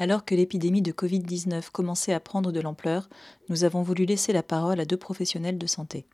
Alors que l'épidémie de Covid-19 commençait à prendre de l'ampleur, nous avons voulu laisser la parole à deux professionnels de santé.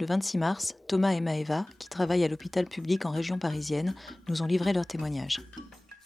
Le 26 mars, Thomas et Maëva, qui travaillent à l'hôpital public en région parisienne, nous ont livré leur témoignage.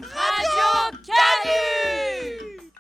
Radio Canu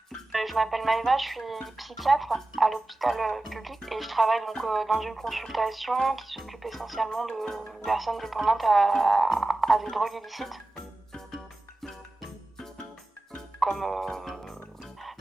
Je m'appelle Maëva, je suis psychiatre à l'hôpital public et je travaille donc euh, dans une consultation qui s'occupe essentiellement de personnes dépendantes à, à des drogues illicites. Comme euh,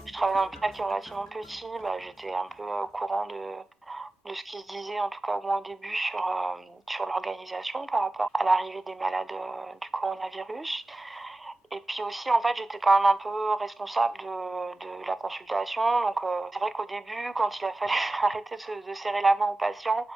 je travaille dans un hôpital qui est relativement petit, bah, j'étais un peu au courant de, de ce qui se disait, en tout cas au moins au début, sur, euh, sur l'organisation par rapport à l'arrivée des malades euh, du coronavirus. Et puis aussi, en fait, j'étais quand même un peu responsable de, de la consultation. Donc, c'est vrai qu'au début, quand il a fallu arrêter de serrer la main aux patients,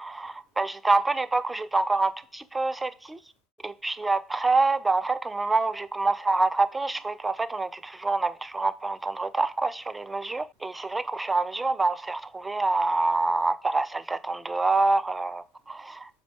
bah, j'étais un peu l'époque où j'étais encore un tout petit peu sceptique. Et puis après, bah, en fait, au moment où j'ai commencé à rattraper, je trouvais qu'en fait, on était toujours, on avait toujours un peu un temps de retard, quoi, sur les mesures. Et c'est vrai qu'au fur et à mesure, bah, on s'est retrouvé à faire la salle d'attente dehors, euh,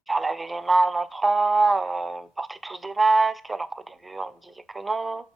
faire laver les mains en entrant, euh, porter tous des masques, alors qu'au début, on disait que non.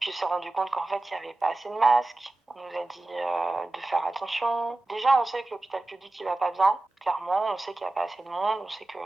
Puis on s'est rendu compte qu'en fait, il n'y avait pas assez de masques. On nous a dit euh, de faire attention. Déjà, on sait que l'hôpital public, il va pas bien, clairement. On sait qu'il n'y a pas assez de monde. On sait que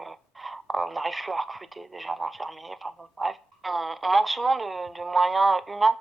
on n'arrive plus à recruter déjà d'infirmiers. Enfin bon, bref. On, manque souvent de, de moyens humains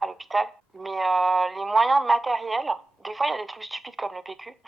à l'hôpital. Mais euh, les moyens matériels, des fois, il y a des trucs stupides comme le PQ.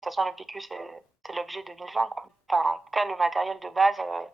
De toute façon, le PQ, c'est l'objet 2020. Quoi. Enfin, en tout cas, le matériel de base, euh,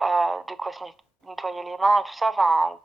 euh, de quoi se net- nettoyer les mains et tout ça, enfin,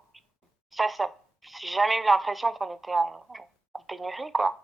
ça, ça j'ai jamais eu l'impression qu'on était en, en pénurie, quoi.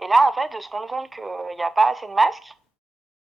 Et là, en fait, de se rendre compte qu'il n'y a pas assez de masques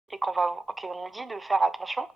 et qu'on va qu'on nous dit de faire attention.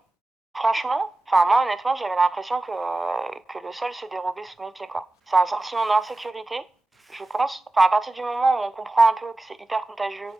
Franchement, enfin moi honnêtement, j'avais l'impression que, le sol se dérobait sous mes pieds. C'est un sentiment d'insécurité, je pense. Enfin, à partir du moment où on comprend un peu que c'est hyper contagieux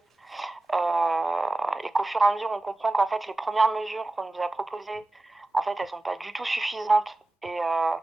euh, et qu'au fur et à mesure on comprend qu'en fait les premières mesures qu'on nous a proposées, en fait, elles sont pas du tout suffisantes et euh,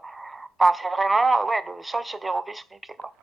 Enfin, c'est vraiment, ouais, le sol se dérobait sous mes pieds, quoi.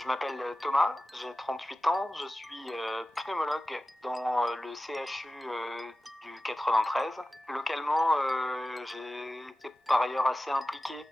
Je m'appelle Thomas, j'ai 38 ans, je suis euh, pneumologue dans euh, le CHU euh, du 93. Localement, euh, j'ai été par ailleurs assez impliqué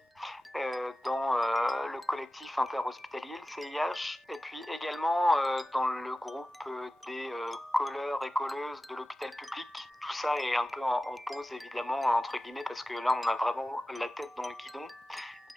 euh, dans euh, le collectif interhospitalier, le CIH, et puis également euh, dans le groupe euh, des euh, colleurs et colleuses de l'hôpital public. Tout ça est un peu en, en pause évidemment, entre guillemets, parce que là on a vraiment la tête dans le guidon,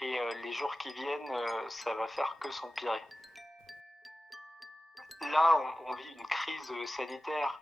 et euh, les jours qui viennent, euh, ça va faire que s'empirer. Là, on, vit une crise sanitaire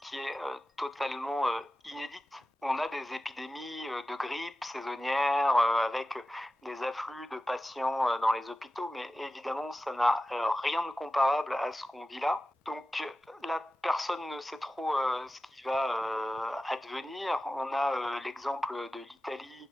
qui est euh, totalement euh, inédite. On a des épidémies euh, de grippe saisonnière avec des afflux de patients dans les hôpitaux, mais évidemment, ça n'a rien de comparable à ce qu'on vit là. Donc là, personne ne sait trop ce qui va advenir. On a l'exemple de l'Italie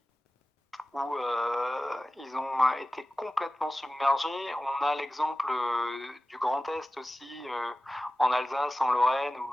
où euh, ils ont été complètement submergés. On a l'exemple euh, du Grand Est aussi, euh, en Alsace, en Lorraine, où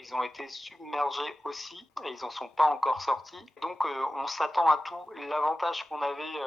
ils ont été submergés aussi, et ils n'en sont pas encore sortis. Donc on s'attend à tout. L'avantage qu'on avait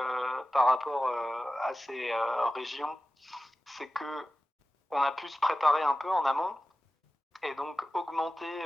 par rapport à ces régions, c'est que on a pu se préparer un peu en amont, et donc augmenter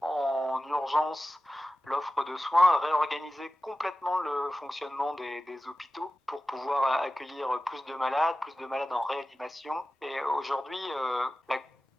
en urgence l'offre de soins, réorganiser complètement le fonctionnement des, hôpitaux pour pouvoir accueillir plus de malades, plus de malades en réanimation. Et aujourd'hui, euh, la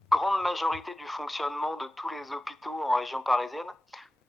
grande majorité du fonctionnement de tous les hôpitaux en région parisienne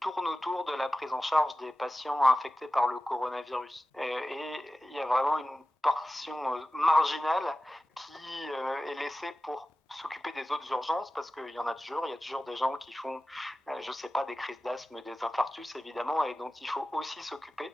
tourne autour de la prise en charge des patients infectés par le coronavirus. Et, et il y a vraiment une portion euh, marginale qui euh, est laissée pour s'occuper des autres urgences parce qu'il y en a toujours, il y a toujours des gens qui font, euh, je sais pas, des crises d'asthme, des infarctus évidemment, et dont il faut aussi s'occuper.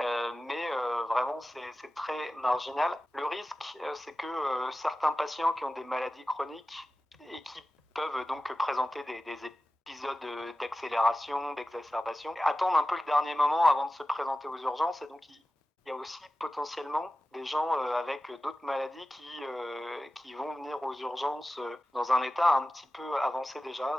Euh, mais euh, vraiment, c'est très marginal. Le risque, c'est que certains patients qui ont des maladies chroniques et qui peuvent donc présenter des, des épisodes d'accélération, d'exacerbation, attendent un peu le dernier moment avant de se présenter aux urgences, et donc ils, il y a aussi potentiellement des gens euh, avec d'autres maladies qui, euh, qui vont venir aux urgences euh, dans un état un petit peu avancé déjà.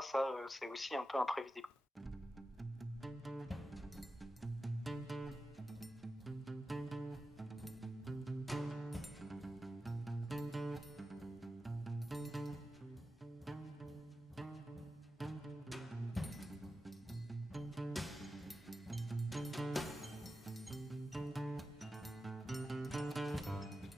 Ça, c'est aussi un peu imprévisible.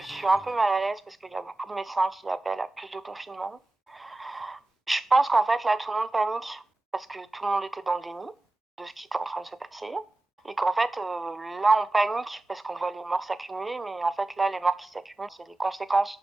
Je suis un peu mal à l'aise parce qu'il y a beaucoup de médecins qui appellent à plus de confinement. Je pense qu'en fait, là, tout le monde panique parce que tout le monde était dans le déni de ce qui était en train de se passer. Et qu'en fait, euh, là, on panique parce qu'on voit les morts s'accumuler, mais en fait, là, les morts qui s'accumulent, c'est des conséquences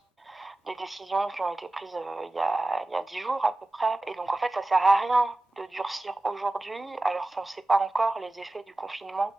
des décisions qui ont été prises euh, il, y a, il y a 10 jours à peu près. Et donc, en fait, ça sert à rien de durcir aujourd'hui alors qu'on ne sait pas encore les effets du confinement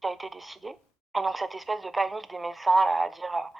qui a été décidé. Et donc, cette espèce de panique des médecins à dire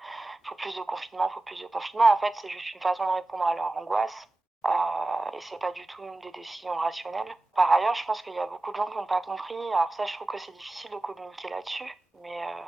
il faut plus de confinement, il faut plus de confinement, en fait, c'est juste une façon de répondre à leur angoisse. Euh, et c'est pas du tout des décisions rationnelles. Par ailleurs, je pense qu'il y a beaucoup de gens qui n'ont pas compris. Alors ça, je trouve que c'est difficile de communiquer là-dessus, mais euh,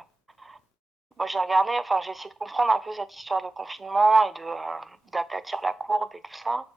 moi j'ai regardé, enfin j'ai essayé de comprendre un peu cette histoire de confinement et euh, d'aplatir la courbe et tout ça.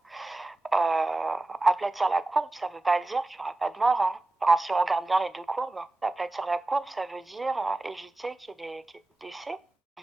Euh, aplatir la courbe, ça veut pas dire qu'il n'y aura pas de mort. Hein. Enfin, si on regarde bien les deux courbes, aplatir la courbe, ça veut dire éviter qu'il y ait des, décès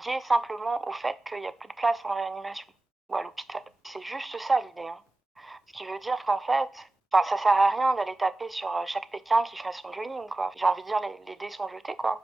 liés simplement au fait qu'il n'y a plus de place en réanimation ou à l'hôpital. C'est juste ça l'idée. Hein. Ce qui veut dire qu'en fait, enfin, ça sert à rien d'aller taper sur chaque Pékin qui fait son jogging. J'ai envie de dire, les, les dés sont jetés, quoi.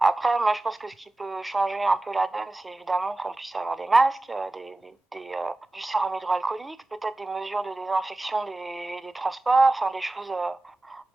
Après, moi, je pense que ce qui peut changer un peu la donne, c'est évidemment qu'on puisse avoir des masques, des, des, euh, du sérum hydroalcoolique, peut-être des mesures de désinfection des, transports, enfin des choses, euh,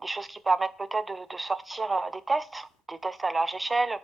des choses qui permettent peut-être de, sortir euh, des tests, des tests à large échelle,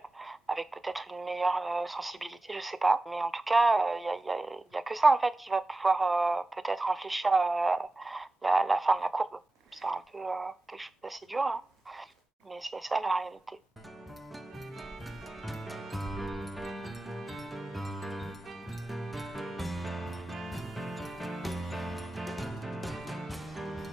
avec peut-être une meilleure euh, sensibilité, je sais pas. Mais en tout cas, il n'y a, y a, que ça en fait qui va pouvoir euh, peut-être infléchir la, la, fin de la courbe. C'est un peu quelque chose d'assez dur, hein. mais c'est ça la réalité.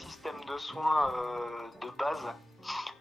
Système de soins euh, de base,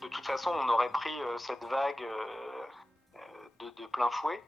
de toute façon, on aurait pris euh, cette vague euh, de, plein fouet.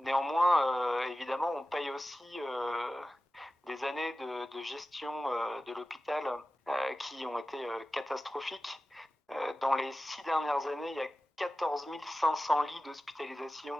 Néanmoins, évidemment, on paye aussi des années de, de gestion de l'hôpital qui ont été catastrophiques. dans les six dernières années, il y a 14 500 lits d'hospitalisation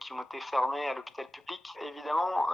qui ont été fermés à l'hôpital public. Évidemment,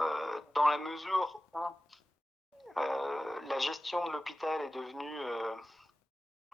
dans la mesure où la gestion de l'hôpital est devenue euh,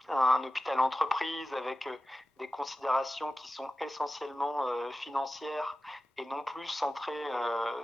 un hôpital entreprise avec euh, des considérations qui sont essentiellement financières et non plus centrées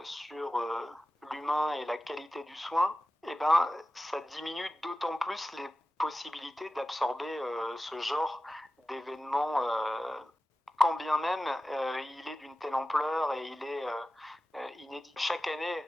sur l'humain et la qualité du soin, eh ben, ça diminue d'autant plus les possibilités d'absorber ce genre d'événements, quand bien même il est d'une telle ampleur et il est inédit. Chaque année,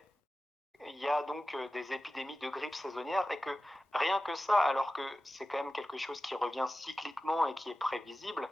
il y a donc euh, des épidémies de grippe saisonnière et que rien que ça, alors que c'est quand même quelque chose qui revient cycliquement et qui est prévisible,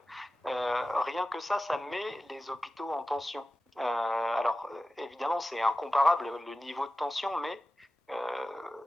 euh, rien que ça, ça met les hôpitaux en tension. Euh, alors évidemment, c'est incomparable le niveau de tension, mais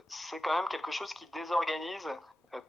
c'est quand même quelque chose qui désorganise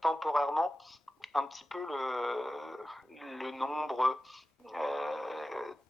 temporairement un petit peu le, le nombre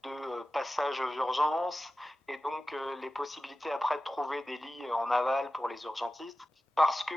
de passages aux urgences et donc euh, les possibilités après de trouver des lits en aval pour les urgentistes parce que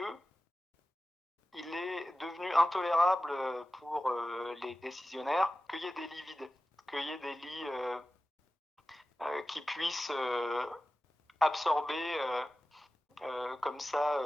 il est devenu intolérable pour euh, les décisionnaires qu'il y ait des lits vides, qu'il y ait des lits euh, euh, qui puissent absorber comme ça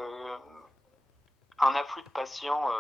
un afflux de patients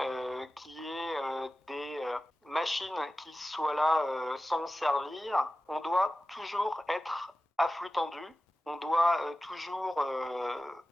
euh, qui est euh, des euh, machines qui soient là sans servir. On doit toujours être à flux tendu. On doit toujours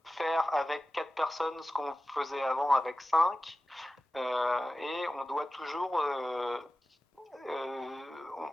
faire avec quatre personnes ce qu'on faisait avant avec cinq. et on doit toujours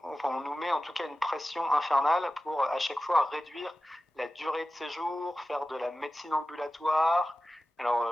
enfin, on nous met en tout cas une pression infernale pour à chaque fois réduire la durée de séjour, faire de la médecine ambulatoire. Alors,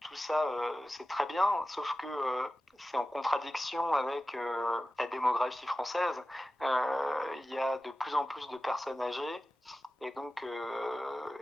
tout ça, euh, c'est très bien, sauf que euh, c'est en contradiction avec euh, la démographie française. Il y a de plus en plus de personnes âgées et donc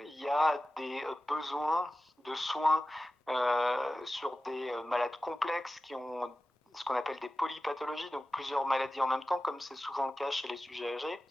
il y a des besoins de soins sur des malades complexes qui ont ce qu'on appelle des polypathologies, donc plusieurs maladies en même temps, comme c'est souvent le cas chez les sujets âgés.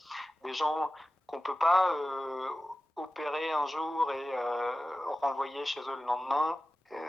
Des gens qu'on ne peut pas opérer un jour et renvoyer chez eux le lendemain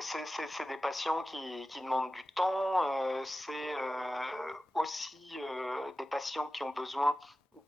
c'est des patients qui, demandent du temps, c'est aussi des patients qui ont besoin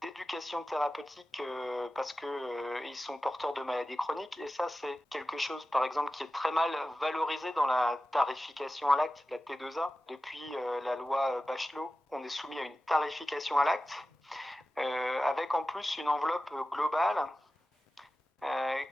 d'éducation thérapeutique euh, parce que euh, ils sont porteurs de maladies chroniques et ça c'est quelque chose par exemple qui est très mal valorisé dans la tarification à l'acte, la T2A. Depuis euh, la loi Bachelot, on est soumis à une tarification à l'acte avec en plus une enveloppe globale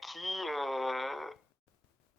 qui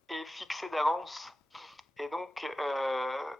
est fixée d'avance et donc euh,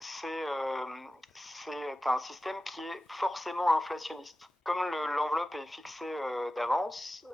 c'est un système qui est forcément inflationniste. Comme l'enveloppe est fixée euh, d'avance,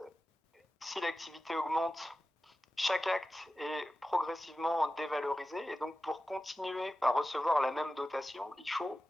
si l'activité augmente, chaque acte est progressivement dévalorisé et donc pour continuer à recevoir la même dotation, il faut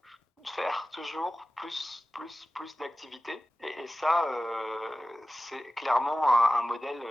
faire toujours plus, plus, plus d'activités. Et, ça, euh, c'est clairement un, modèle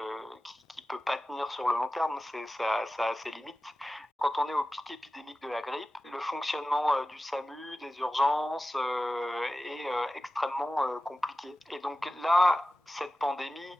qui ne peut pas tenir sur le long terme. Ça, ça a ses limites quand on est au pic épidémique de la grippe, le fonctionnement euh, du SAMU, des urgences euh, est euh, extrêmement compliqué. Et donc là, cette pandémie,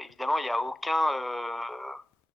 évidemment, il n'y a aucun,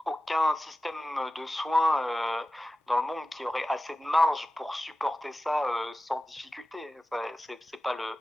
aucun système de soins dans le monde qui aurait assez de marge pour supporter ça sans difficulté. C'est pas le,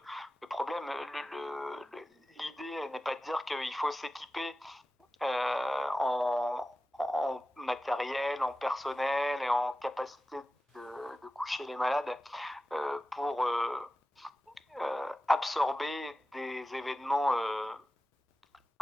problème. L'idée n'est pas de dire qu'il faut s'équiper en en matériel, en personnel et en capacité de, coucher les malades euh, pour euh, euh, absorber des événements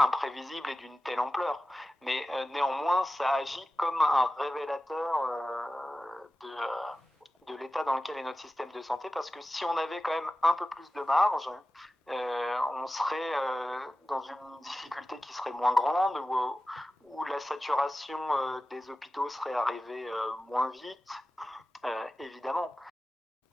imprévisibles et d'une telle ampleur. Mais néanmoins, ça agit comme un révélateur de de l'état dans lequel est notre système de santé, parce que si on avait quand même un peu plus de marge, euh, on serait euh, dans une difficulté qui serait moins grande, où, où la saturation euh, des hôpitaux serait arrivée moins vite, évidemment.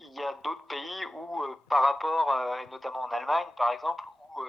Il y a d'autres pays où, par rapport, et notamment en Allemagne par exemple,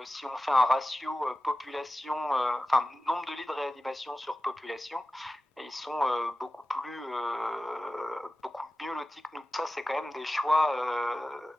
si on fait un ratio population, enfin nombre de lits de réanimation sur population, ils sont euh, beaucoup plus euh, beaucoup mieux lotis que nous. Ça, c'est quand même des choix euh,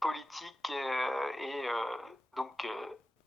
politiques et donc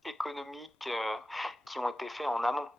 économiques qui ont été faits en amont.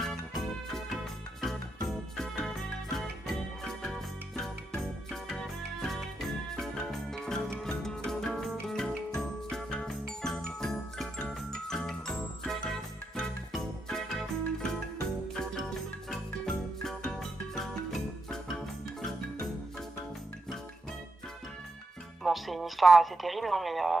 C'est une histoire assez terrible, hein, mais euh,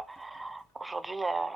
aujourd'hui, euh,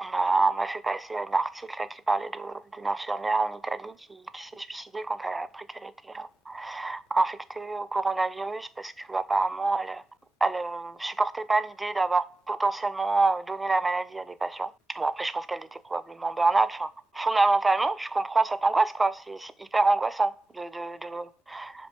on m'a fait passer un article qui parlait d'une infirmière en Italie qui, s'est suicidée quand elle a appris qu'elle était euh, infectée au coronavirus parce qu'apparemment, elle, elle supportait pas l'idée d'avoir potentiellement donné la maladie à des patients. Bon, après, je pense qu'elle était probablement burn-out. Fondamentalement, je comprends cette angoisse, quoi. C'est hyper angoissant de, de, de,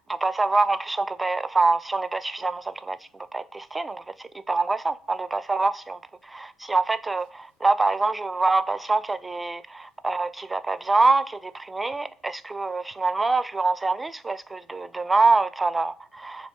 pour pas savoir, en plus, on peut pas, enfin, si on n'est pas suffisamment symptomatique, on peut pas être testé. Donc, en fait, c'est hyper angoissant de ne pas savoir si on peut. Si, en fait, euh, là, par exemple, je vois un patient qui a des. Euh, qui va pas bien, qui est déprimé. Est-ce que euh, finalement, je lui rends service ou est-ce que de, demain, enfin, dans,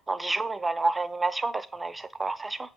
dans 10 jours, il va aller en réanimation parce qu'on a eu cette conversation?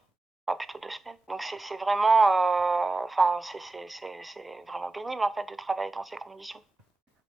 Enfin, plutôt deux semaines. Donc, c'est vraiment. Enfin, c'est vraiment pénible, en fait, de travailler dans ces conditions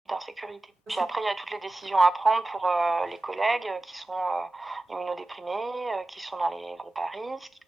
d'insécurité. Puis après, il y a toutes les décisions à prendre pour euh, les collègues qui sont euh, immunodéprimés, euh, qui sont dans les groupes à risque,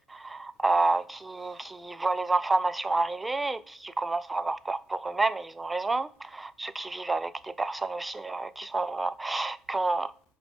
qui, voient les informations arriver et qui commencent à avoir peur pour eux-mêmes, et ils ont raison. Ceux qui vivent avec des personnes aussi qui sont,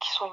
qui, sont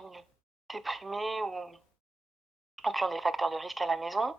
déprimées ou, qui ont des facteurs de risque à la maison.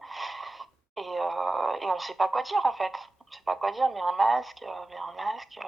Et, et on ne sait pas quoi dire en fait. On ne sait pas quoi dire, mais un masque, mais un masque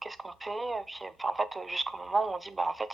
qu'est-ce qu'on fait Puis en fait, jusqu'au moment où on dit, bah en fait,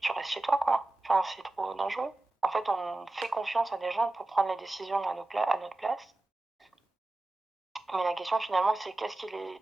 tu restes chez toi, quoi. Enfin, c'est trop dangereux. En fait, on fait confiance à des gens pour prendre les décisions à, à notre place. Mais la question finalement, c'est qu'est-ce qui les,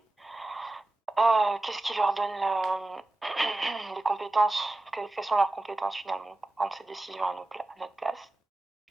euh, qu'est-ce qui leur donne les compétences Quelles sont leurs compétences finalement pour prendre ces décisions à, notre place?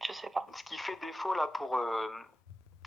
Je sais pas. Ce qui fait défaut là pour euh,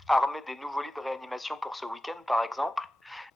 armer des nouveaux lits de réanimation pour ce week-end, par exemple,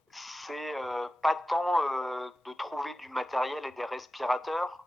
c'est euh, pas tant euh, de trouver du matériel et des respirateurs,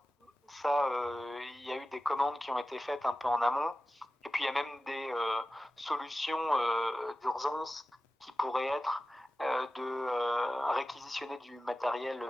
Ça, il y a eu des commandes qui ont été faites un peu en amont. Et puis il y a même des solutions d'urgence qui pourraient être de réquisitionner du matériel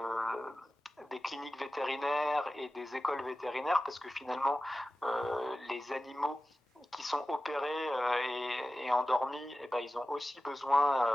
des cliniques vétérinaires et des écoles vétérinaires parce que finalement les animaux qui sont opérés et, et, endormis, eh ben, ils ont aussi besoin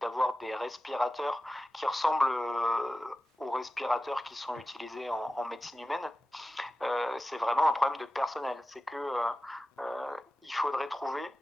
d'avoir des respirateurs qui ressemblent aux respirateurs qui sont utilisés en, médecine humaine. c'est vraiment un problème de personnel. C'est que il faudrait trouver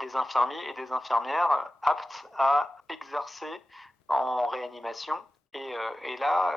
des infirmiers et des infirmières aptes à exercer en réanimation. Et, et là,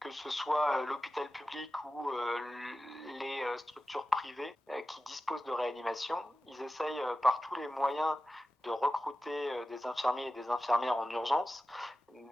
que ce soit l'hôpital public ou les structures privées qui disposent de réanimation, ils essayent par tous les moyens de recruter des infirmiers et des infirmières en urgence,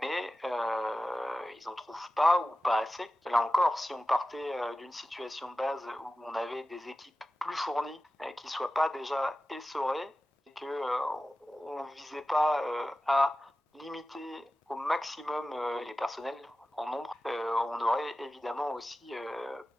mais euh, ils n'en trouvent pas ou pas assez. Là encore, si on partait d'une situation de base où on avait des équipes plus fournies qui ne soient pas déjà essorées, et qu'on euh, ne visait pas à limiter au maximum les personnels en nombre, on aurait évidemment aussi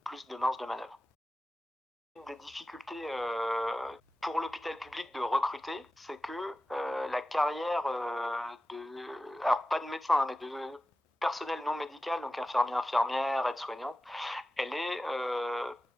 plus de marge de manœuvre. Une des difficultés pour l'hôpital public de recruter, c'est que la carrière de, alors pas de médecin, hein, mais de personnel non médical, donc infirmier, infirmière, aide-soignant, elle est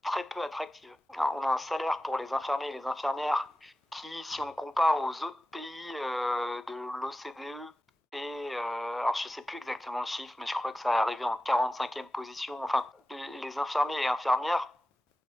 très peu attractive. on a un salaire pour les infirmiers et les infirmières qui, si on compare aux autres pays de l'OCDE, et alors je ne sais plus exactement le chiffre, mais je crois que ça est arrivé en 45e position. Enfin, les infirmiers et infirmières,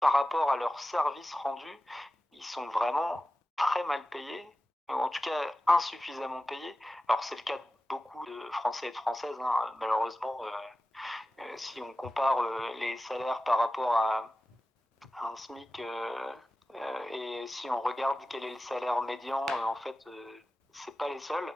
par rapport à leur service rendu, ils sont vraiment très mal payés, ou en tout cas insuffisamment payés. Alors c'est le cas de beaucoup de Français et de Françaises, hein. malheureusement. Euh, euh, si on compare euh, les salaires par rapport à, à un SMIC et si on regarde quel est le salaire médian, en fait, c'est pas les seuls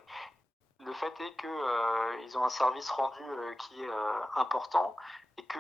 le fait est qu'ils euh, ont un service rendu euh, qui est euh, important et que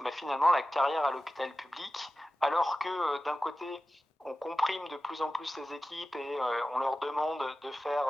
bah, finalement la carrière à l'hôpital public, alors que d'un côté on comprime de plus en plus les équipes et on leur demande de faire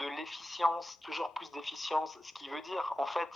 de l'efficience, toujours plus d'efficience, ce qui veut dire en fait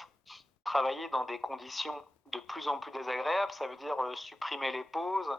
travailler dans des conditions de plus en plus désagréables, ça veut dire supprimer les pauses,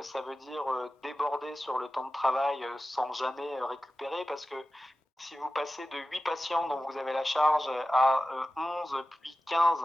ça veut dire déborder sur le temps de travail sans jamais récupérer parce que si vous passez de 8 patients dont vous avez la charge à 11 euh, puis 15,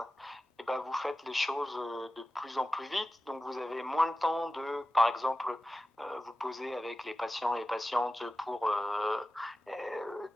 et eh ben vous faites les choses euh, de plus en plus vite. Donc vous avez moins le temps de, par exemple, euh, vous poser avec les patients et les patientes pour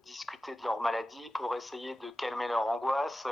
discuter de leur maladie, pour essayer de calmer leur angoisse,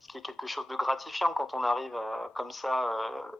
ce qui est quelque chose de gratifiant quand on arrive comme ça,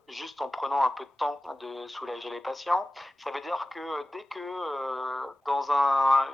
juste en prenant un peu de temps de soulager les patients. Ça veut dire que dès que dans un,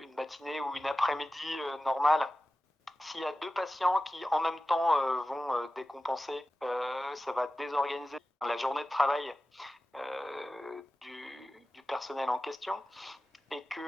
une matinée ou une après-midi normale, s'il y a deux patients qui en même temps euh, vont euh, décompenser, euh, ça va désorganiser la journée de travail du, personnel en question. Et que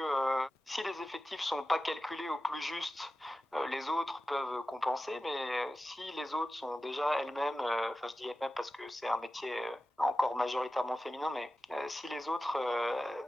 si les effectifs sont pas calculés au plus juste euh, les autres peuvent compenser, mais si les autres sont déjà elles-mêmes, euh, enfin je dis elles-mêmes parce que c'est un métier euh, encore majoritairement féminin, mais si les autres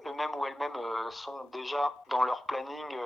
eux-mêmes ou elles-mêmes sont déjà dans leur planning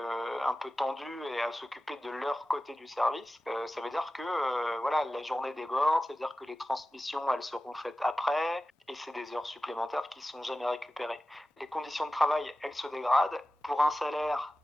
un peu tendu et à s'occuper de leur côté du service, ça veut dire que voilà la journée déborde, ça veut dire que les transmissions elles seront faites après et c'est des heures supplémentaires qui sont jamais récupérées. Les conditions de travail elles se dégradent pour un salaire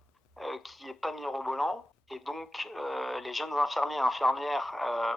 qui est pas mirobolant et donc, euh, les jeunes infirmiers et infirmières, euh,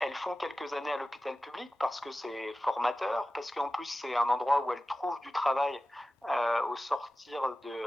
elles font quelques années à l'hôpital public parce que c'est formateur, parce qu'en plus, c'est un endroit où elles trouvent du travail euh, au sortir de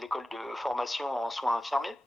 l'école de formation en soins infirmiers.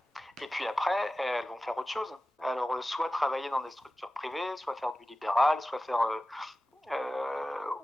Et puis après, elles vont faire autre chose. Alors, soit travailler dans des structures privées, soit faire du libéral, soit faire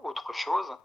autre chose.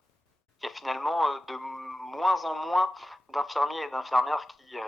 Il y a finalement de moins en moins d'infirmiers et d'infirmières qui,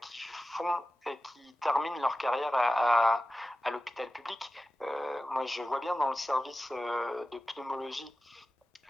qui qui terminent leur carrière à, à, l'hôpital public. Euh, moi, je vois bien dans le service euh, de pneumologie,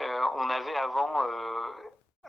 euh, on avait avant,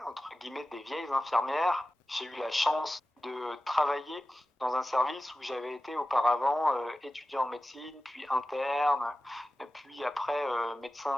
entre guillemets, des vieilles infirmières. J'ai eu la chance de travailler dans un service où j'avais été auparavant étudiant en médecine, puis interne, puis après médecin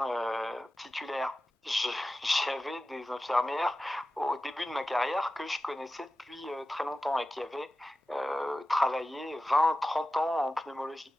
titulaire j'avais des infirmières au début de ma carrière que je connaissais depuis euh, très longtemps et qui avaient euh, travaillé 20, 30 ans en pneumologie.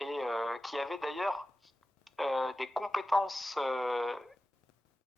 Et euh, qui avaient d'ailleurs des compétences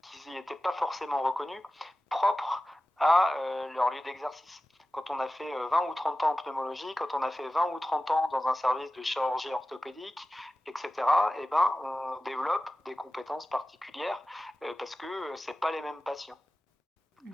qui n'étaient pas forcément reconnues, propres à leur lieu d'exercice quand on a fait 20 ou 30 ans en pneumologie, quand on a fait 20 ou 30 ans dans un service de chirurgie orthopédique, etc., eh ben, on développe des compétences particulières parce que ce pas les mêmes patients.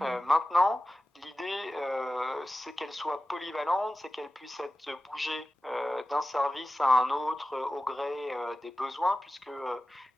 Euh, maintenant, l'idée, euh, c'est qu'elle soit polyvalente, c'est qu'elle puisse être bougée euh, d'un service à un autre au gré des besoins, puisque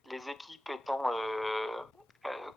les équipes étant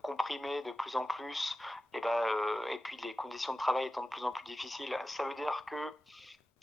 comprimées de plus en plus, et, ben, et puis les conditions de travail étant de plus en plus difficiles, ça veut dire que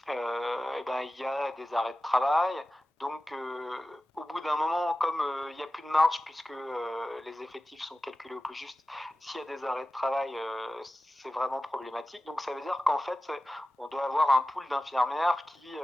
eh ben, il y a des arrêts de travail, donc, euh, au bout d'un moment, comme euh, il n'y a plus de marge puisque euh, les effectifs sont calculés au plus juste, s'il y a des arrêts de travail, c'est vraiment problématique. Donc, ça veut dire qu'en fait, on doit avoir un pool d'infirmières qui,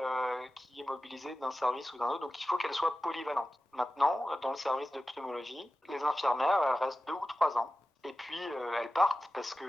est mobilisé d'un service ou d'un autre. Donc, il faut qu'elles soient polyvalentes. Maintenant, dans le service de pneumologie, les infirmières, restent deux ou trois ans. Et puis elles partent parce que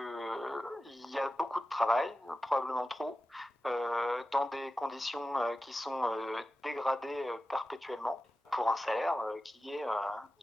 il y a beaucoup de travail, probablement trop. Euh, dans des conditions euh, qui sont euh, dégradées perpétuellement pour un salaire qui est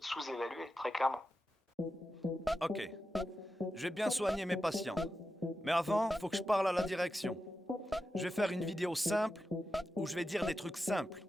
sous-évalué, très clairement. Ok, je vais bien soigner mes patients. Mais avant, faut que je parle à la direction. Je vais faire une vidéo simple où je vais dire des trucs simples.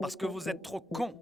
Parce que vous êtes trop cons.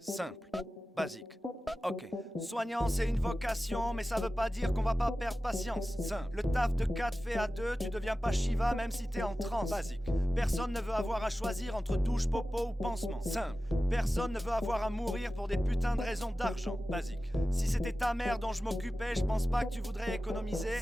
Simple, basique. Ok. Soignant, c'est une vocation, mais ça veut pas dire qu'on va pas perdre patience. Le taf de 4 fait à 2, tu deviens pas Shiva même si t'es en transe. Basique. Personne ne veut avoir à choisir entre douche, popo ou pansement. Simple. Personne ne veut avoir à mourir pour des putains de raisons d'argent. Basique. Si c'était ta mère dont je m'occupais, je pense pas que tu voudrais économiser.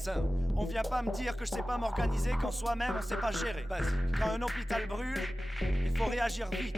On vient pas me dire que je sais pas m'organiser quand soi-même on sait pas gérer. Basique. Quand un hôpital brûle, il faut réagir vite.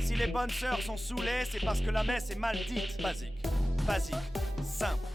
Si les bonnes sœurs sont saoulées, c'est parce que la messe est mal dite. Basique, simple,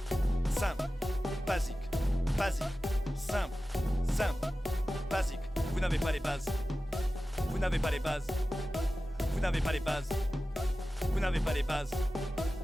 simple, basique, basique, simple, simple, basique. Vous n'avez pas les bases. Vous n'avez pas les bases. Vous n'avez pas les bases. Vous n'avez pas les bases.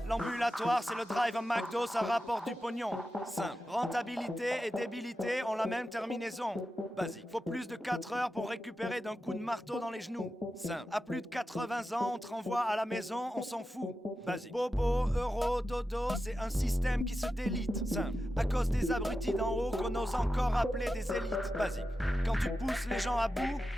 L'ambulatoire, c'est le drive à McDo, ça rapporte du pognon. Simple. Rentabilité et débilité ont la même terminaison. Basique. Faut plus de 4 heures pour récupérer d'un coup de marteau dans les genoux. Simple. À plus de 80 ans, on te renvoie à la maison, on s'en fout. Basique. Bobo, euro, dodo, c'est un système qui se délite. Simple. À cause des abrutis d'en haut qu'on ose encore appeler des élites. Basique. Quand tu pousses les gens à bout,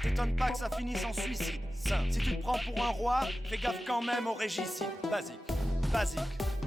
t'étonnes pas que ça finisse en suicide. Simple. Si tu te prends pour un roi, fais gaffe quand même au régicide. Basique basique,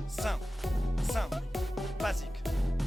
simple, simple, basique,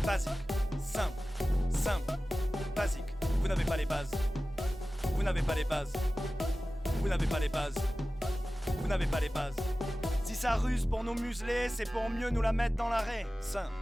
basique, simple, simple, basique. Vous n'avez pas les bases. Vous n'avez pas les bases. Vous n'avez pas les bases. Vous n'avez pas les bases. Si ça ruse pour nous museler, c'est pour mieux nous la mettre dans l'arrêt.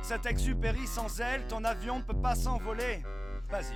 Cet exupéry sans elle, ton avion ne peut pas s'envoler.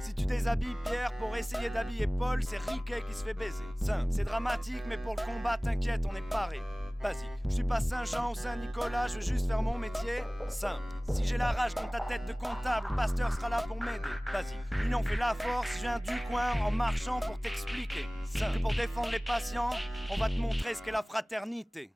Si tu déshabilles Pierre pour essayer d'habiller Paul, c'est Riquet qui se fait baiser. C'est dramatique, mais pour le combat, t'inquiète, on est paré. Vas-y, je suis pas Saint-Jean ou Saint-Nicolas, je veux juste faire mon métier. Simple. Si j'ai la rage dans ta tête de comptable, Pasteur sera là pour m'aider. Vas-y, l'union fait la force, je viens du coin en marchant pour t'expliquer. Simple. Que pour défendre les patients, on va te montrer ce qu'est la fraternité.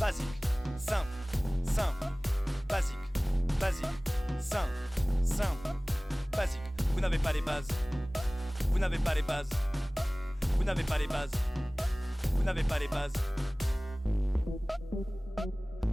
Basique, simple, simple, basique, basique, simple, simple, basique. Vous n'avez pas les bases. Vous n'avez pas les bases. Vous n'avez pas les bases. Vous n'avez pas les bases.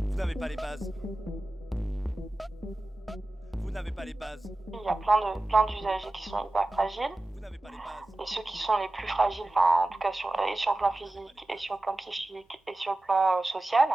Vous n'avez pas les bases. Vous n'avez pas les bases. Il y a plein de plein d'usagers qui sont hyper fragiles. Vous n'avez pas les bases. Et ceux qui sont les plus fragiles, enfin en tout cas sur, et sur le plan physique, et sur le plan psychique, et sur le plan euh, social,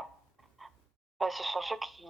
bah, ce sont ceux qui,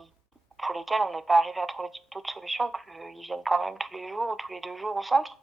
pour lesquels on n'est pas arrivé à trouver d'autres solutions qu'ils viennent quand même tous les jours ou tous les deux jours au centre,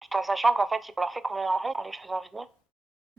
tout en sachant qu'en fait, il leur fait courir en rythme en les faisant venir.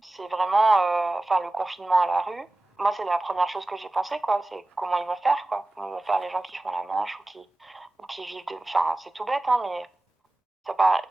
C'est vraiment, euh, enfin, le confinement à la rue, moi, c'est la première chose que j'ai pensé, quoi. C'est comment ils vont faire, quoi. Comment vont faire les gens qui font la manche ou qui, qui vivent de. Enfin, c'est tout bête, hein, mais ça paraît,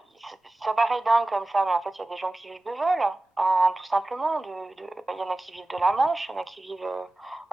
ça paraît dingue comme ça, mais en fait, il y a des gens qui vivent de vol, hein, tout simplement. De, de... Il y en a qui vivent de la manche, il y en a qui vivent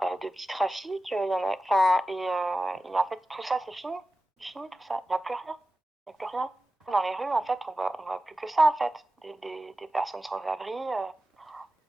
euh, de petits trafics, il y en a. Euh, et en fait, tout ça, c'est fini. C'est fini, tout ça. Il n'y a plus rien. Il n'y a plus rien. Dans les rues, en fait, on voit, on voit plus que ça, en fait. Des, des, des personnes sans abri. Euh,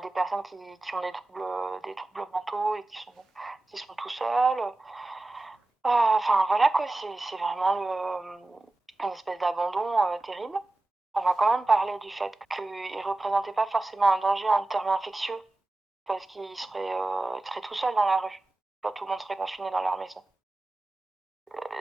des personnes qui, ont des troubles, des troubles mentaux et qui sont, qui sont tout seuls. Euh, enfin voilà quoi, c'est vraiment une espèce d'abandon euh, terrible. On va quand même parler du fait qu'il ne représentait pas forcément un danger en termes infectieux, parce qu'il serait, euh, serait tout seul dans la rue. quand tout le monde serait confiné dans leur maison.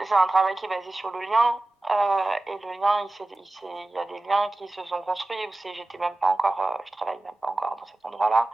C'est un travail qui est basé sur le lien, euh, et le lien, il, il, y a des liens qui se sont construits où j'étais même pas encore, euh, je travaille même pas encore dans cet endroit-là.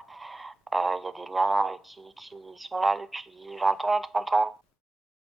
Euh, il y a des liens qui, sont là depuis 20 ans, 30 ans.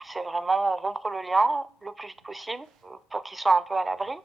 C'est vraiment rompre le lien le plus vite possible pour qu'ils soient un peu à l'abri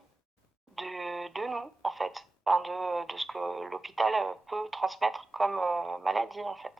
de, nous, en fait, de, ce que l'hôpital peut transmettre comme maladie, en fait.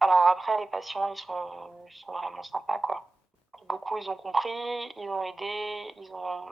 Alors après, les patients, ils sont, ils sont vraiment sympas, quoi beaucoup ils ont compris, ils ont aidé, ils ont.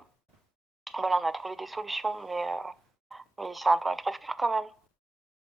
Voilà, on a trouvé des solutions, mais, euh, mais c'est un peu un crève-cœur quand même.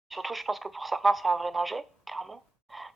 Surtout, je pense que pour certains, c'est un vrai danger, clairement.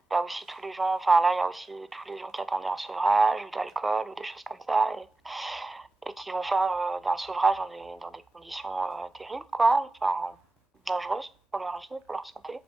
Il y a aussi tous les gens, enfin là, il y a aussi tous les gens qui attendaient un sevrage ou d'alcool ou des choses comme ça et, et qui vont faire euh, d'un sevrage dans des, dans des conditions euh, terribles, quoi, enfin dangereuses pour leur vie, pour leur santé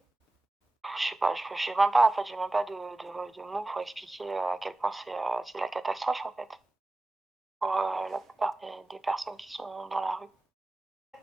je sais pas, je sais même pas, en fait, j'ai même pas de, de, mots pour expliquer euh, à quel point c'est euh, la catastrophe, en fait, pour euh, la plupart des, personnes qui sont dans la rue.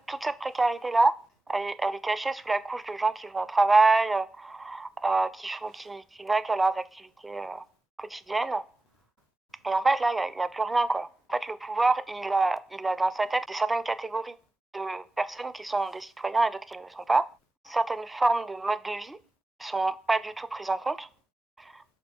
Toute cette précarité-là, elle, elle, est cachée sous la couche de gens qui vont au travail, qui, font, qui, qui à leurs activités quotidiennes. Et en fait, là, il n'y a, a, plus rien, quoi. En fait, le pouvoir, il a, il a dans sa tête des certaines catégories de personnes qui sont des citoyens et d'autres qui ne le sont pas, certaines formes de mode de vie sont pas du tout prises en compte.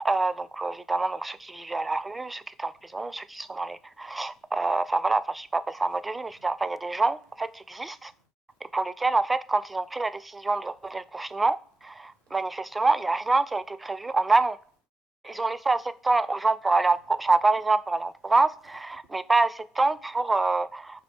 Euh, donc évidemment donc ceux qui vivaient à la rue, ceux qui étaient en prison, ceux qui sont dans les, euh, enfin voilà, enfin je sais pas appeler ça un mode de vie, mais je veux dire, enfin il y a des gens en fait qui existent et pour lesquels en fait quand ils ont pris la décision de reposer le confinement, manifestement il n'y a rien qui a été prévu en amont. Ils ont laissé assez de temps aux gens pour aller en, enfin, un Parisien pour aller en province, mais pas assez de temps pour euh,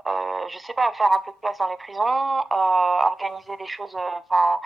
euh, je sais pas, faire un peu de place dans les prisons, euh, organiser des choses, enfin,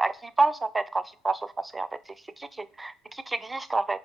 à qui ils pensent en fait quand ils pensent aux Français en fait. C'est qui qui, qui qui existe en fait.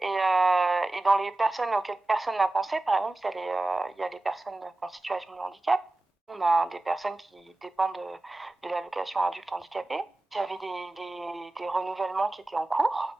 Et, euh, et, dans les personnes auxquelles personne n'a pensé par exemple il y a les euh, il y a les personnes en situation de handicap. On a des personnes qui dépendent de, de l'allocation adulte handicapé. Il y avait des, des, renouvellements qui étaient en cours.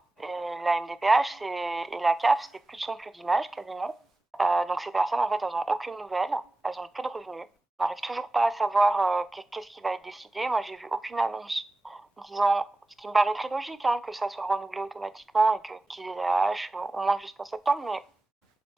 La MDPH et la CAF c'est plus de son plus d'image quasiment. Euh, donc ces personnes en fait elles n'ont aucune nouvelle. Elles ont plus de revenus on n'arrive toujours pas à savoir euh, qu'est-ce qui va être décidé. Moi, j'ai vu aucune annonce disant, ce qui me paraît très logique, hein, que ça soit renouvelé automatiquement et qu'ils aient la hache euh, au moins jusqu'en septembre, mais,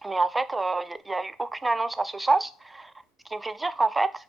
mais en fait, il euh, n'y a, eu aucune annonce en ce sens, ce qui me fait dire qu'en fait,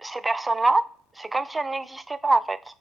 ces personnes-là, c'est comme si elles n'existaient pas, en fait.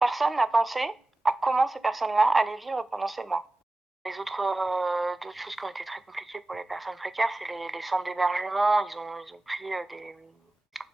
Personne n'a pensé à comment ces personnes-là allaient vivre pendant ces mois. Les autres, euh, d'autres choses qui ont été très compliquées pour les personnes précaires, c'est les, centres d'hébergement. Ils ont, ils ont pris euh, des,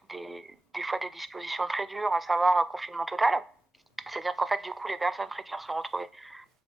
des, des, fois des dispositions très dures, à savoir un confinement total. C'est-à-dire qu'en fait, du coup, les personnes précaires se sont retrouvées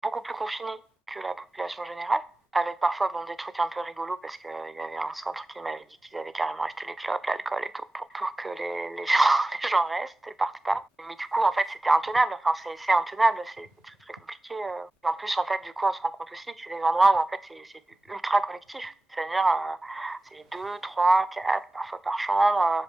beaucoup plus confinées que la population générale avec parfois bon, des trucs un peu rigolos parce qu'il y avait un centre qui m'avait dit qu'ils avaient carrément acheté les clopes, l'alcool et tout pour, que les, les, gens, les gens restent et partent pas. Mais du coup, en fait, c'était intenable. Enfin, c'est intenable, c'est très très compliqué. Euh. En plus, en fait, du coup, on se rend compte aussi que c'est des endroits où en fait c'est ultra collectif. C'est-à-dire, euh, c'est deux, trois, quatre, parfois par chambre. Euh,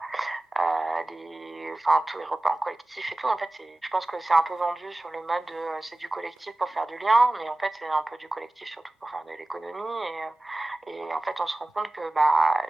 euh, enfin, tous les repas en collectif et tout. En fait, je pense que c'est un peu vendu sur le mode de c'est du collectif pour faire du lien, mais en fait, c'est un peu du collectif surtout pour faire de l'économie. Et, et, en fait, on se rend compte que bah,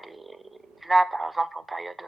là, par exemple, en période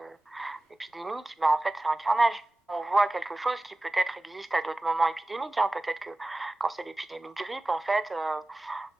épidémique, bah, en fait, c'est un carnage. On voit quelque chose qui peut-être existe à d'autres moments épidémiques. Hein. Peut-être que quand c'est l'épidémie de grippe, en fait, euh,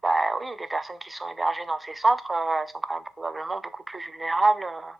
bah, oui, les personnes qui sont hébergées dans ces centres, euh, sont quand même probablement beaucoup plus vulnérables. Euh,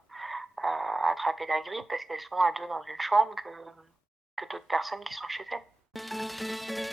à attraper la grippe parce qu'elles sont à deux dans une chambre que, que d'autres personnes qui sont chez elles.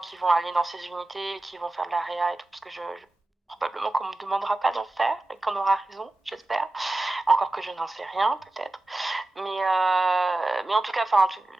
Qui vont aller dans ces unités, qui vont faire de la réa et tout, parce que je, probablement qu'on me demandera pas d'en faire et qu'on aura raison, j'espère. Encore que je n'en sais rien, peut-être. Mais, euh, mais en tout cas,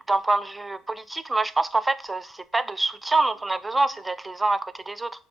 d'un point de vue politique, moi je pense qu'en fait, c'est pas de soutien dont on a besoin, c'est d'être les uns à côté des autres.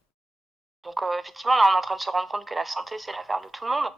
Donc euh, effectivement, là, on est en train de se rendre compte que la santé, c'est l'affaire de tout le monde.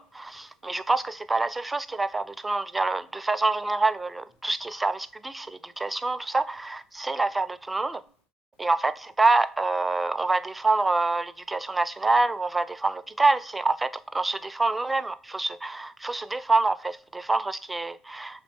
Mais je pense que c'est pas la seule chose qui est l'affaire de tout le monde. De façon générale, tout ce qui est service public, c'est l'éducation, tout ça, c'est l'affaire de tout le monde. Et en fait, c'est pas euh, on va défendre euh, l'éducation nationale ou on va défendre l'hôpital. C'est en fait on se défend nous-mêmes. Il faut se, faut se défendre en fait. Il faut défendre ce qui est,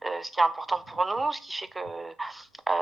euh, ce qui est important pour nous, ce qui fait que,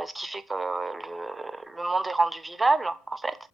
ce qui fait que le, monde est rendu vivable en fait.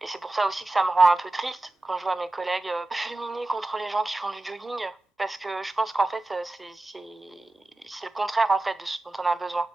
Et c'est pour ça aussi que ça me rend un peu triste quand je vois mes collègues fulminer contre les gens qui font du jogging, parce que je pense qu'en fait c'est le contraire en fait de ce dont on a besoin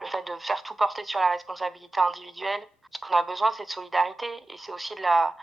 le fait de faire tout porter sur la responsabilité individuelle. Ce qu'on a besoin, c'est de solidarité et c'est aussi de la,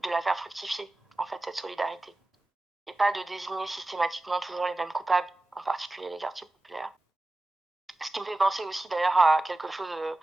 de la faire fructifier, en fait, cette solidarité. Et pas de désigner systématiquement toujours les mêmes coupables, en particulier les quartiers populaires. Ce qui me fait penser aussi d'ailleurs à quelque chose euh,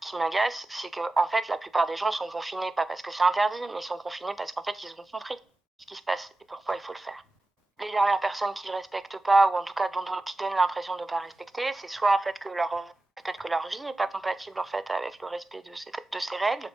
qui m'agace, c'est que en fait la plupart des gens sont confinés pas parce que c'est interdit, mais ils sont confinés parce qu'en fait ils ont compris ce qui se passe et pourquoi il faut le faire les dernières personnes qui ne respectent pas, ou en tout cas dont, qui donnent l'impression de ne pas respecter, c'est soit en fait que leur peut-être que leur vie n'est pas compatible en fait avec le respect de ces, de ces règles.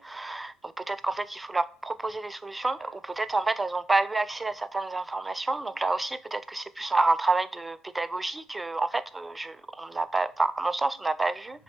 Donc peut-être qu'en fait il faut leur proposer des solutions, ou peut-être en fait elles n'ont pas eu accès à certaines informations. Donc là aussi peut-être que c'est plus un, travail de pédagogie que en fait euh, je, on n'a pas, enfin à mon sens on n'a pas vu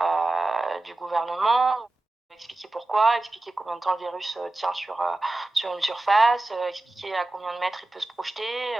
euh, du gouvernement expliquer pourquoi, expliquer combien de temps le virus euh, tient sur, sur une surface, expliquer à combien de mètres il peut se projeter.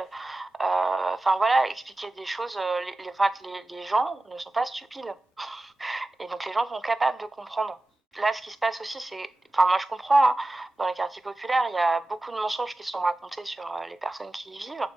Enfin voilà, expliquer des choses. Les, les, gens ne sont pas stupides. Et donc les gens sont capables de comprendre. Là, ce qui se passe aussi, c'est. Enfin, moi je comprends, hein, dans les quartiers populaires, il y a beaucoup de mensonges qui sont racontés sur les personnes qui y vivent.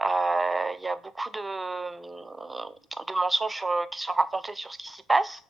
il y a beaucoup de mensonges qui sont racontés sur ce qui s'y passe.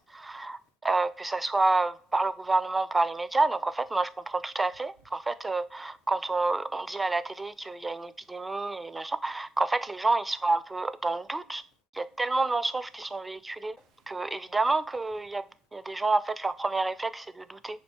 Euh, que ça soit par le gouvernement ou par les médias. Donc en fait, moi je comprends tout à fait qu'en fait, euh, quand on, dit à la télé qu'il y a une épidémie et machin, qu'en fait les gens ils sont un peu dans le doute. Il y a tellement de mensonges qui sont véhiculés que évidemment qu'il y y a des gens en fait leur premier réflexe c'est de douter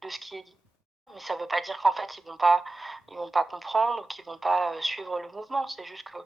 de ce qui est dit. Mais ça ne veut pas dire qu'en fait ils vont pas vont pas comprendre ou qu'ils vont pas euh, suivre le mouvement. C'est juste que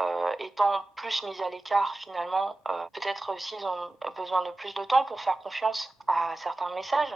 euh, étant plus mis à l'écart finalement, euh, peut-être aussi ils ont besoin de plus de temps pour faire confiance à certains messages.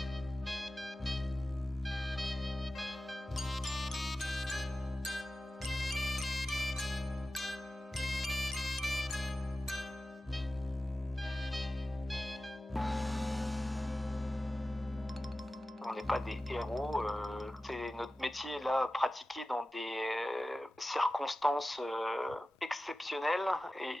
Circonstances euh, exceptionnelles et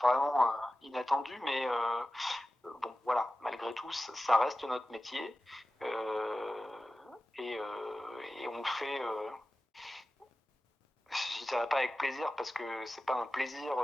vraiment inattendues, mais bon voilà, malgré tout, ça reste notre métier et, on le fait. je dirais pas avec plaisir parce que c'est pas un plaisir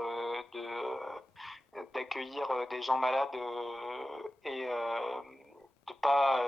de d'accueillir des gens malades et de pas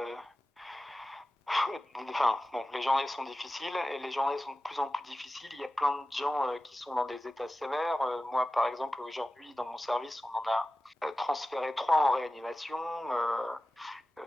Enfin, bon, les journées sont difficiles et les journées sont de plus en plus difficiles. Il y a plein de gens euh, qui sont dans des états sévères. Euh, moi, par exemple, aujourd'hui, dans mon service, on en a euh, transféré trois en réanimation.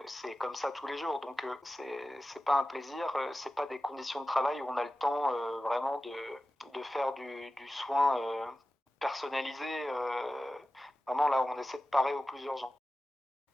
c'est comme ça tous les jours. Donc, c'est pas un plaisir. c'est pas des conditions de travail où on a le temps vraiment de, de, faire du, du soin personnalisé. vraiment là on essaie de parer aux plus urgents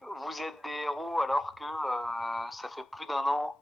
vous êtes des héros alors que euh, ça fait plus d'un an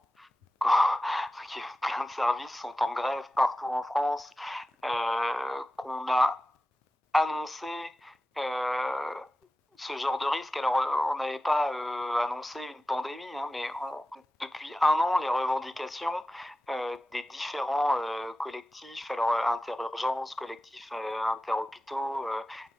que plein de services sont en grève partout en France, euh, qu'on a annoncé euh, ce genre de risque. Alors, on n'avait pas annoncé une pandémie, hein, mais depuis un an, les revendications euh, des différents euh, collectifs, alors euh, interurgence, collectifs interhôpitaux,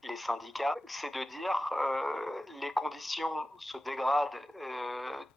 les syndicats, c'est de dire les conditions se dégradent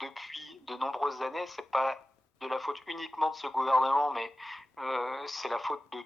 depuis de nombreuses années. C'est pas de la faute uniquement de ce gouvernement, mais c'est la faute de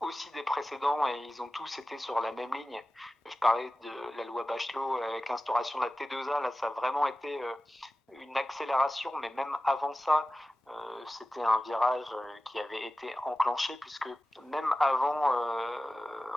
aussi des précédents et ils ont tous été sur la même ligne. Je parlais de la loi Bachelot avec l'instauration de la T2A, là ça a vraiment été une accélération, mais même avant ça, c'était un virage qui avait été enclenché puisque même avant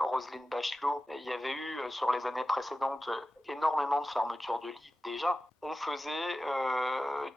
Roselyne Bachelot, il y avait eu sur les années précédentes énormément de fermetures de lits déjà. On faisait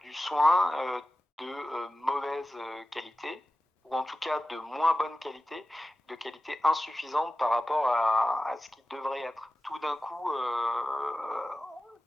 du soin de mauvaise qualité ou en tout cas de moins bonne qualité, de qualité insuffisante par rapport à, ce qui devrait être. Tout d'un coup, euh,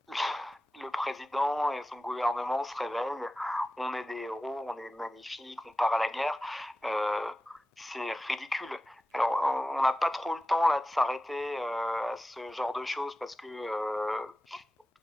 le président et son gouvernement se réveillent, on est des héros, on est magnifiques, on part à la guerre. Euh, c'est ridicule. Alors, on n'a pas trop le temps là de s'arrêter euh, à ce genre de choses parce que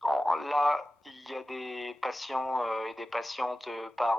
là, il y a des patients et des patientes par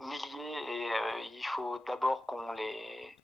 milliers et il faut d'abord qu'on les,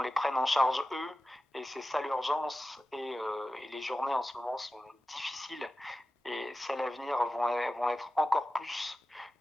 les prenne en charge eux et c'est ça l'urgence et, euh, et, les journées en ce moment sont difficiles et celles à venir vont, vont être encore plus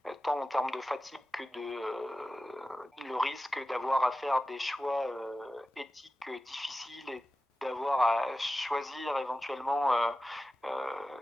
euh, tant en termes de fatigue que de le risque d'avoir à faire des choix éthiques difficiles et d'avoir à choisir éventuellement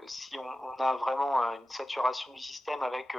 si on, a vraiment une saturation du système avec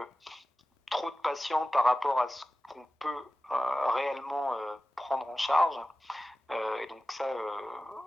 trop de patients par rapport à ce qu'on peut euh, réellement euh, prendre en charge. Euh, et donc ça,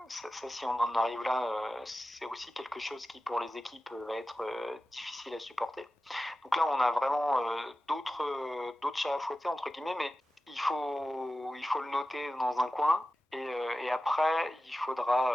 ça, si on en arrive là, c'est aussi quelque chose qui pour les équipes va être difficile à supporter. Donc là, on a vraiment d'autres d'autres chats à fouetter entre guillemets, mais il faut il faut le noter dans un coin. Et, après, il faudra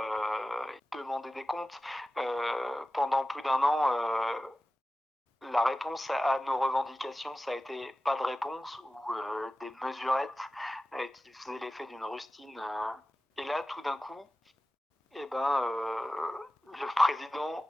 demander des comptes. pendant plus d'un an, la réponse à nos revendications, ça a été pas de réponse ou euh, des mesurettes euh, qui faisaient l'effet d'une rustine. Euh. Et là, tout d'un coup, eh ben, le président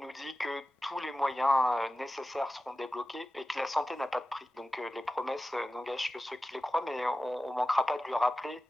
nous dit que tous les moyens nécessaires seront débloqués et que la santé n'a pas de prix. Donc les promesses n'engagent que ceux qui les croient, mais on ne manquera pas de lui rappeler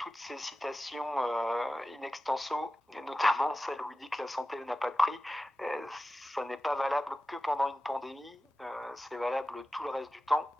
toutes ces citations euh, in extenso, et notamment celle où il dit que la santé n'a pas de prix, euh, ça n'est pas valable que pendant une pandémie, euh, c'est valable tout le reste du temps.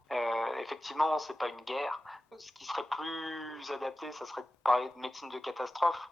effectivement, c'est pas une guerre. Ce qui serait plus adapté, ça serait de parler de médecine de catastrophe,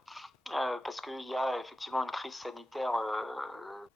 parce qu'il y a effectivement une crise sanitaire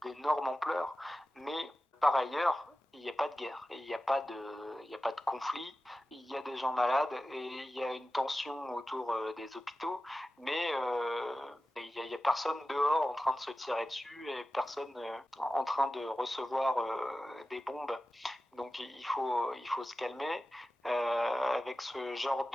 d'énorme ampleur, mais par ailleurs, il n'y a pas de guerre, il n'y a pas de, a pas de conflit, il y a des gens malades et il y a une tension autour euh, des hôpitaux, mais euh, il n'y a, personne dehors en train de se tirer dessus et personne euh, en train de recevoir des bombes. Donc il faut, il faut se calmer. avec ce genre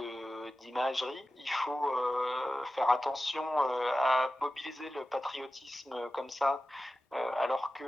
d'imagerie, il faut faire attention à mobiliser le patriotisme comme ça, alors que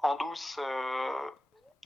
en douce, euh,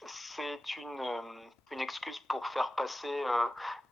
c'est une, euh, une, excuse pour faire passer euh,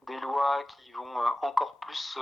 des lois qui vont encore plus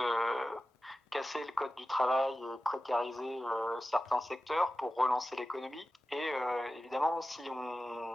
casser le code du travail, précariser certains secteurs pour relancer l'économie. Et évidemment, si on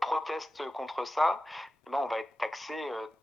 proteste contre ça, eh ben, on va être taxé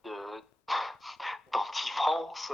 d'anti-France.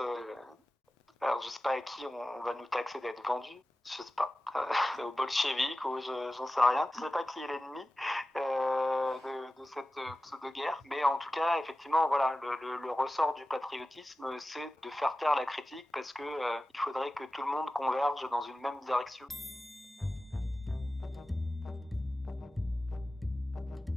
Alors, je sais pas à qui on, va nous taxer d'être vendus je sais pas, euh, aux bolcheviques ou j'en sais rien. Je sais pas qui est l'ennemi euh, de, cette euh, pseudo-guerre. Mais en tout cas, effectivement, voilà, le, ressort du patriotisme, c'est de faire taire la critique parce que il faudrait que tout le monde converge dans une même direction.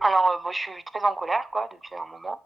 Alors, euh, moi, je suis très en colère, quoi, depuis un moment.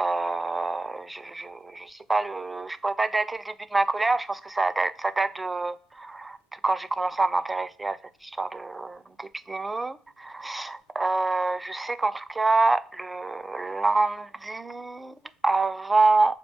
Euh, je, je, sais pas, le, je pourrais pas dater le début de ma colère. Je pense que ça date, ça date de, quand j'ai commencé à m'intéresser à cette histoire d'épidémie. Euh, je sais qu'en tout cas, le lundi, avant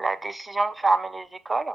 la décision de fermer les écoles,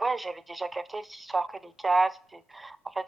ouais, j'avais déjà capté cette histoire que les cas, c'était en fait,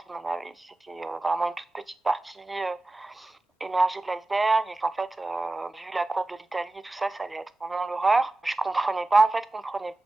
c'était euh, vraiment une toute petite partie euh, émergée de l'iceberg et qu'en fait, euh, vu la courbe de l'Italie et tout ça, ça allait être vraiment l'horreur. Je comprenais pas, en fait, comprenais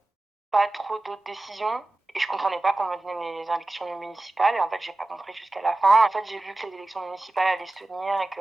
pas trop d'autres décisions. Et je comprenais pas qu'on tenait les élections municipales. Et en fait, j'ai pas compris jusqu'à la fin. En fait, j'ai vu que les élections municipales allaient se tenir et que,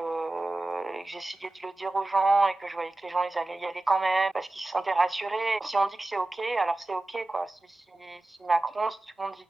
que j'essayais de le dire aux gens et que je voyais que les gens, ils allaient y aller quand même parce qu'ils se sentaient rassurés. Si on dit que c'est OK, alors c'est OK, quoi. Si, Macron, si tout le monde dit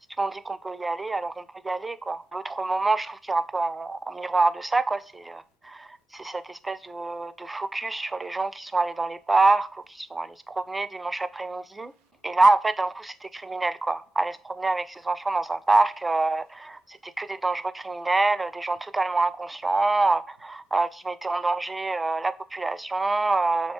si tout le monde dit qu'on peut y aller, alors on peut y aller, quoi. L'autre moment, je trouve qu'il y a un peu en, miroir de ça, quoi. C'est euh, cette espèce de, focus sur les gens qui sont allés dans les parcs ou qui sont allés se promener dimanche après-midi et là, en fait, d'un coup, c'était criminel, quoi. Aller se promener avec ses enfants dans un parc, euh, c'était que des dangereux criminels, des gens totalement inconscients, euh, qui mettaient en danger euh, la population. Euh,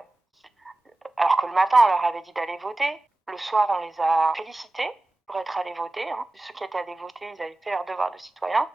alors que le matin, on leur avait dit d'aller voter. Le soir, on les a félicités pour être allés voter. Hein. Ceux qui étaient allés voter, ils avaient fait leur devoir de citoyen.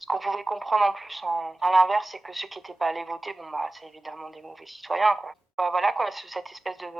Ce qu'on pouvait comprendre en plus, à l'inverse, c'est que ceux qui n'étaient pas allés voter, bon, bah, c'est évidemment des mauvais citoyens, quoi. Bah, voilà, quoi, cette espèce de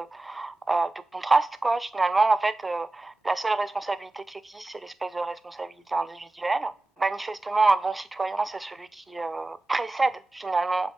euh, de contraste, quoi. Finalement, en fait, euh, la seule responsabilité qui existe, c'est l'espèce de responsabilité individuelle. Manifestement, un bon citoyen, c'est celui qui euh, précède finalement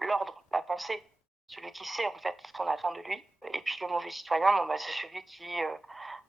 l'ordre, la pensée, celui qui sait en fait ce qu'on attend de lui. Et puis le mauvais citoyen, bon, bah, c'est celui qui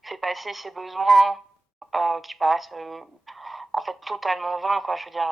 fait passer ses besoins qui paraissent en fait totalement vains, quoi. Je veux dire,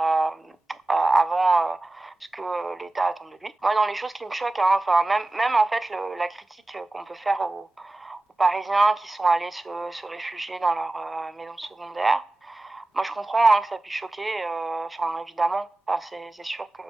avant ce que l'État attend de lui. Moi, dans les choses qui me choquent, hein, enfin, même, même en fait, la critique qu'on peut faire aux, Parisiens qui sont allés se, se réfugier dans leur euh, maison secondaire, moi, je comprends hein, que ça puisse choquer, euh, enfin, évidemment. Enfin, c'est sûr que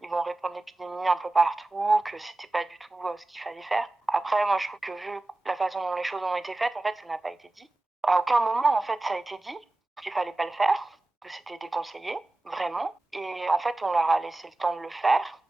ils vont répandre l'épidémie un peu partout, que c'était pas du tout euh, ce qu'il fallait faire. Après, moi, je trouve que vu la façon dont les choses ont été faites, en fait, ça n'a pas été dit. À aucun moment, en fait, ça a été dit qu'il fallait pas le faire que c'était déconseillé, vraiment. Et en fait, on leur a laissé le temps de le faire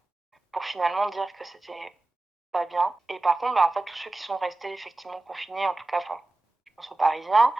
pour finalement dire que c'était pas bien. Et par contre, bah, en fait, tous ceux qui sont restés effectivement confinés, en tout cas, enfin, je pense aux Parisiens,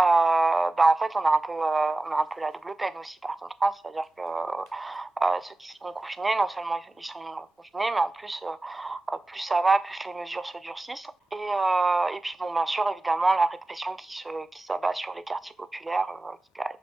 euh, bah, en fait, on a un peu, euh, on a un peu la double peine aussi, par contre. Hein, C'est-à-dire que euh, ceux qui sont confinés, non seulement ils sont confinés, mais en plus, plus ça va, plus les mesures se durcissent. Et, et puis, bon, bien sûr, évidemment, la répression qui se, qui s'abat sur les quartiers populaires, qui est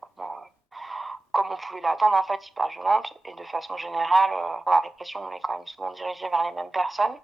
comme on pouvait l'attendre, en fait, hyper violente. Et de façon générale, la répression, on est quand même souvent dirigé vers les mêmes personnes,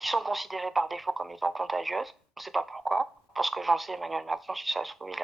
qui sont considérées par défaut comme étant contagieuses. On ne sait pas pourquoi. Parce que j'en sais, Emmanuel Macron, si ça se trouve, il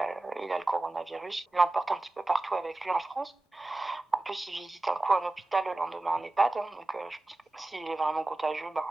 a, le coronavirus. Il l'emporte un petit peu partout avec lui en France. En plus, il visite un coup un hôpital, le lendemain un EHPAD. Hein, donc, euh, s'il est vraiment contagieux, ben,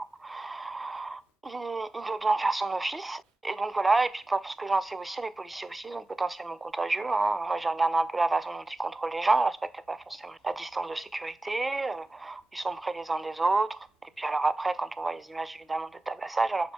il, doit bien faire son office. Et donc voilà, et puis pour ce que j'en sais aussi, les policiers aussi sont potentiellement contagieux. Hein. Moi j'ai regardé un peu la façon dont ils contrôlent les gens, ils respectent pas forcément la distance de sécurité, euh, ils sont près les uns des autres. Et puis alors après, quand on voit les images évidemment de tabassage, alors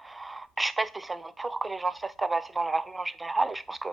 je suis pas spécialement pour que les gens se fassent tabasser dans la rue en général, et je pense que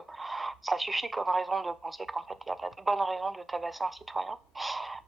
ça suffit comme raison de penser qu'en fait il n'y a pas de bonne raison de tabasser un citoyen.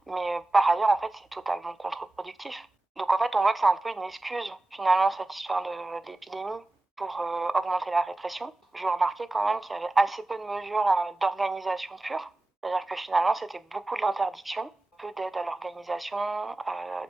Mais euh, par ailleurs, en fait, c'est totalement contre-productif. Donc en fait, on voit que c'est un peu une excuse finalement cette histoire de l'épidémie pour euh, augmenter la répression. Je remarquais quand même qu'il y avait assez peu de mesures euh, d'organisation pure. C'est-à-dire que finalement, c'était beaucoup de l'interdiction, peu d'aide à l'organisation,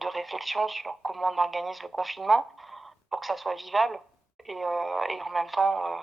de réflexion sur comment on organise le confinement pour que ça soit vivable et, euh, et en même temps euh,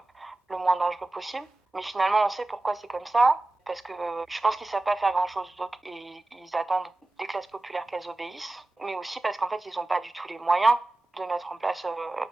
le moins dangereux possible. Mais finalement, on sait pourquoi c'est comme ça. Parce que je pense qu'ils ne savent pas faire grand-chose d'autre et ils attendent des classes populaires qu'elles obéissent. Mais aussi parce qu'en fait, ils n'ont pas du tout les moyens de mettre en place euh,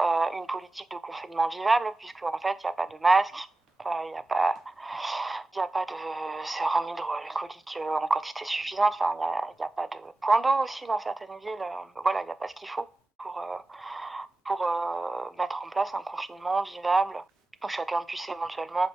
euh, une politique de confinement vivable, puisque en fait, il n'y a pas de masque, il euh, n'y a pas. Il n'y a pas de sérum hydroalcoolique en quantité suffisante. Enfin, il n'y a, a, pas de point d'eau aussi dans certaines villes. Voilà, il n'y a pas ce qu'il faut pour, pour mettre en place un confinement vivable où chacun puisse éventuellement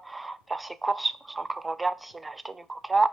faire ses courses sans qu'on regarde s'il a acheté du coca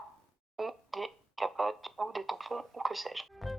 ou des capotes ou des tampons ou que sais-je.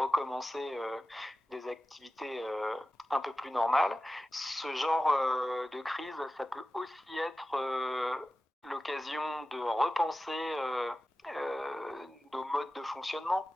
Recommencer des activités un peu plus normales. Ce genre de crise, ça peut aussi être l'occasion de repenser nos modes de fonctionnement.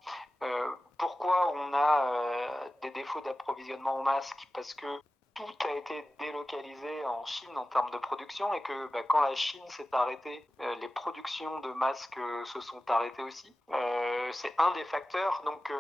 pourquoi on a des défauts d'approvisionnement en masques? Parce que tout a été délocalisé en Chine en termes de production et que bah, quand la Chine s'est arrêtée, euh, les productions de masques euh, se sont arrêtées aussi. Euh, c'est un des facteurs. Donc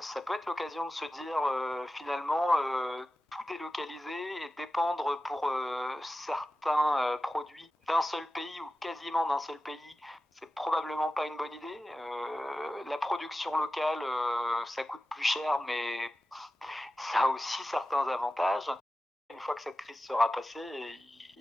ça peut être l'occasion de se dire finalement tout délocaliser et dépendre pour certains produits d'un seul pays ou quasiment d'un seul pays, c'est probablement pas une bonne idée. la production locale, ça coûte plus cher, mais ça a aussi certains avantages. Une fois que cette crise sera passée,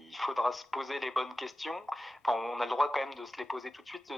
il faudra se poser les bonnes questions. on a le droit quand même de se les poser tout de suite.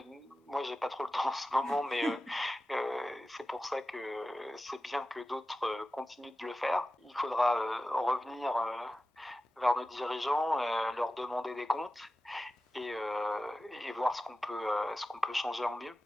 Moi, j'ai pas trop le temps en ce moment, mais euh, euh, c'est pour ça que c'est bien que d'autres euh, continuent de le faire. Il faudra revenir vers nos dirigeants, leur demander des comptes et, et voir ce qu'on peut, ce qu'on peut changer en mieux.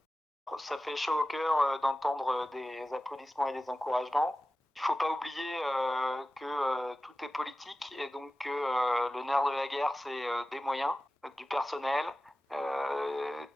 Ça fait chaud au cœur d'entendre des applaudissements et des encouragements il faut pas oublier euh, que euh, tout est politique et donc que euh, le nerf de la guerre, c'est des moyens, du personnel,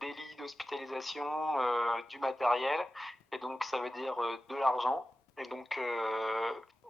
des lits d'hospitalisation, du matériel, et donc ça veut dire de l'argent. Et donc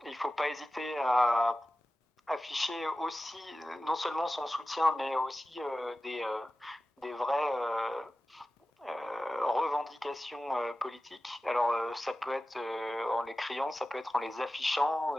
il faut pas hésiter à afficher aussi non seulement son soutien, mais aussi des, des vrais revendications euh, politiques. Alors euh, ça peut être en les criant, ça peut être en les affichant.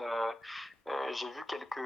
J'ai vu quelques,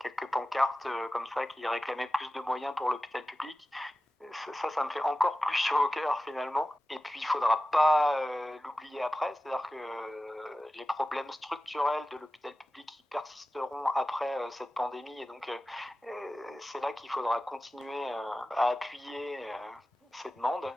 quelques pancartes comme ça qui réclamaient plus de moyens pour l'hôpital public ça, ça me fait encore plus chaud au cœur finalement. Et puis il faudra pas l'oublier après, c'est-à-dire que les problèmes structurels de l'hôpital public persisteront après cette pandémie, et donc c'est là qu'il faudra continuer à appuyer ces demandes,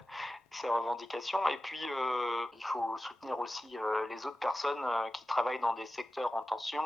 ces revendications. Et puis, euh, il faut soutenir aussi euh, les autres personnes euh, qui travaillent dans des secteurs en tension.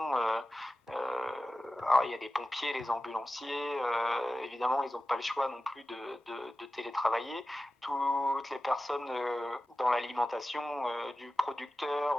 il y a les pompiers, les ambulanciers. évidemment, ils n'ont pas le choix non plus de, de, télétravailler. Toutes les personnes dans l'alimentation, du producteur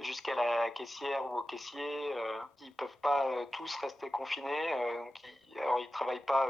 jusqu'à la caissière ou au caissier, ils ne peuvent pas tous rester confinés. alors, ils ne travaillent pas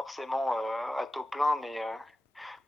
forcément euh, à taux plein, mais euh,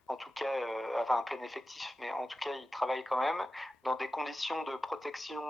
en tout cas, euh, enfin un plein effectif, mais en tout cas, ils travaillent quand même dans des conditions de protection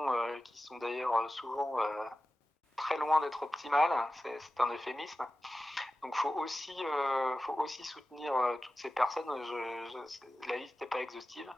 qui sont d'ailleurs souvent très loin d'être optimales. C'est un euphémisme. Donc, faut aussi, faut aussi soutenir toutes ces personnes. la liste n'est pas exhaustive.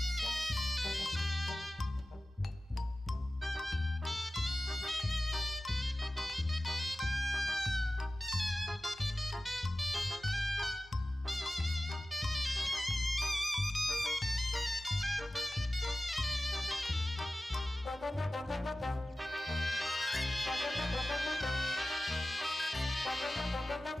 Thank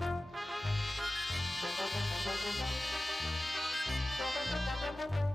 you.